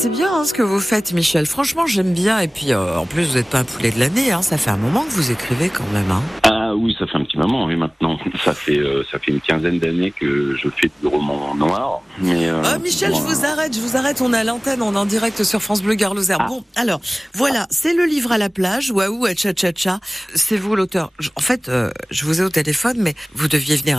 c'est bien hein, ce que vous faites Michel, franchement j'aime bien et puis euh, en plus vous n'êtes pas un poulet de l'année, hein. ça fait un moment que vous écrivez quand même. Hein. Ah oui, ça fait un petit moment, oui, maintenant. Ça fait, euh, ça fait une quinzaine d'années que je fais du roman noir. Mais, euh, Ah Michel, je vous arrête, je vous arrête, on est à l'antenne, on est en direct sur France Bleu Gare Lozère. Bon, alors, voilà, c'est le livre à la plage, waouh, à cha cha cha. C'est vous l'auteur. En fait, euh, je vous ai au téléphone, mais vous deviez venir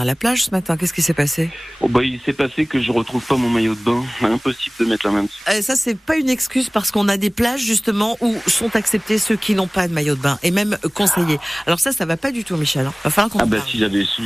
à la plage ce matin, qu'est-ce qui s'est passé? Oh, bah, il s'est passé que je retrouve pas mon maillot de bain. Impossible de mettre la main dessus. Euh, Ça, c'est pas une excuse parce qu'on a des plages justement où sont acceptés ceux qui n'ont pas de maillot de bain et même euh, conseillés. Alors ça, ça va pas du tout, Michel. hein. Va falloir qu'on Ah bah si j'avais su,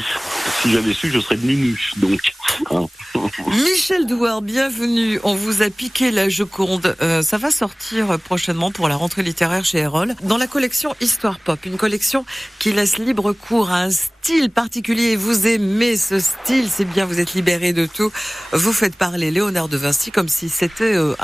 si j'avais su, je serais venu nu. Donc. Michel Douard, bienvenue. On vous a piqué la Joconde. Euh, ça va sortir prochainement pour la rentrée littéraire chez Erol. Dans la collection Histoire Pop, une collection qui laisse libre cours à un style particulier. Vous aimez ce style, c'est bien, vous êtes libéré de tout. Vous faites parler Léonard de Vinci comme si c'était euh,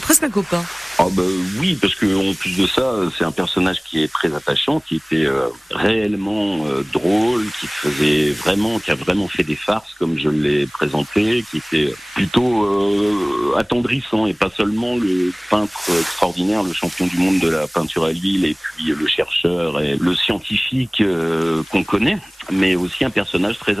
presque un copain. Ah bah oui, parce que en plus de ça, c'est un personnage qui est très attachant, qui était euh, réellement drôle, qui faisait vraiment, qui a vraiment fait des farces comme je l'ai présenté, qui était plutôt euh, attendrissant et pas seulement le peintre extraordinaire, le champion du monde de la peinture à l'huile et puis le chercheur et le scientifique euh, qu'on connaît, mais aussi un personnage très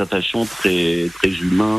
attachant, très très humain,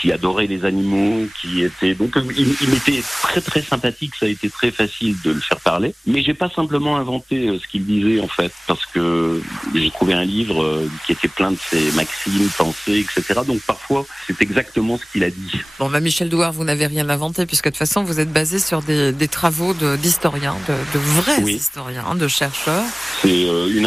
qui adorait les animaux, qui était donc euh, il, il était très très sympathique. Ça a été très facile de le faire parler, mais j'ai pas simplement inventé euh, ce qu'il disait en fait, parce que j'ai trouvé un livre euh, qui était plein de ses maximes, pensées, etc. Donc parfois c'est exactement ce qu'il a dit. Bon, bah Michel Douard, vous n'avez rien inventé puisque de toute façon vous êtes basé sur des, des travaux de- d'historiens, de, de, vrais Oui. historiens, de chercheurs. C'est euh, une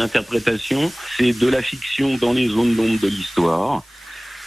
interprétation, c'est de la fiction dans les zones d'ombre de l'histoire,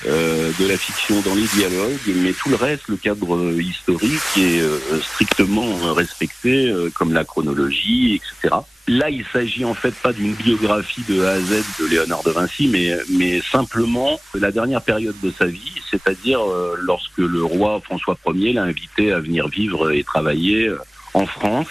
euh, de la fiction dans les dialogues, mais tout le reste, le cadre euh, historique est strictement respecté, comme la chronologie, etc. Là, il s'agit en fait pas d'une biographie de A à Z de Léonard de Vinci, mais, mais simplement la dernière période de sa vie, c'est-à-dire lorsque le roi François Ier l'a invité à venir vivre et travailler en France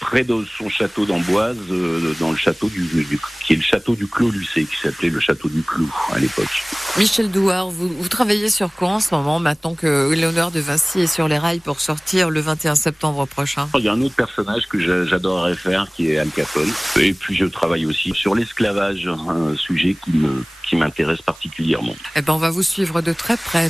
près de son château d'Amboise, euh, dans le château du, du- qui est le château du Clos Lucé, qui s'appelait le château du Clos à l'époque. Michel Douard, vous, vous travaillez sur quoi en ce moment, maintenant que Léonard de Vinci est sur les rails pour sortir le 21 septembre prochain? Il y a un autre personnage que j'a- j'adorerais faire, qui est Al Capone. Et puis je travaille aussi sur l'esclavage, un sujet qui me qui m'intéresse particulièrement. Eh ben, on va vous suivre de très près,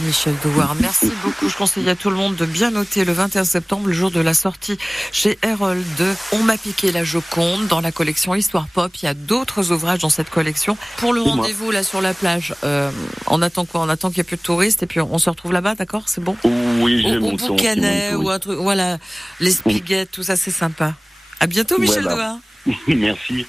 Michel Douard. Merci beaucoup. Je conseille à tout le monde de bien noter le 21 septembre, le jour de la sortie chez Erol de On m'a piqué la Joconde dans la collection Histoire Pop. Il y a d'autres ouvrages dans cette collection. Pour le rendez-vous là sur la plage, euh, on attend quoi? On attend qu'il n'y ait plus de touristes et puis on, on se retrouve là-bas, d'accord? C'est bon? Oui, j'ai mon boucanet ou un truc, voilà, les spiguettes, tout ça, c'est sympa. À bientôt, Michel Voilà. Merci.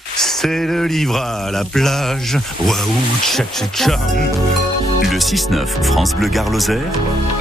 C'est le livre à la plage. Waouh, tcha tcha tcha. Le 6-9, France Bleu Gare Lozère,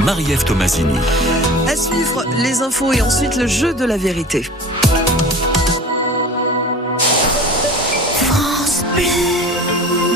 Marie-Ève Tomasini. À suivre les infos et ensuite le jeu de la vérité.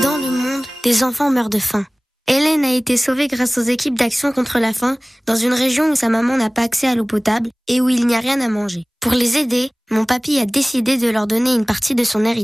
Dans le monde, des enfants meurent de faim. Hélène a été sauvée grâce aux équipes d'action contre la faim dans une région où sa maman n'a pas accès à l'eau potable et où il n'y a rien à manger. Pour les aider, mon papy a décidé de leur donner une partie de son héritage.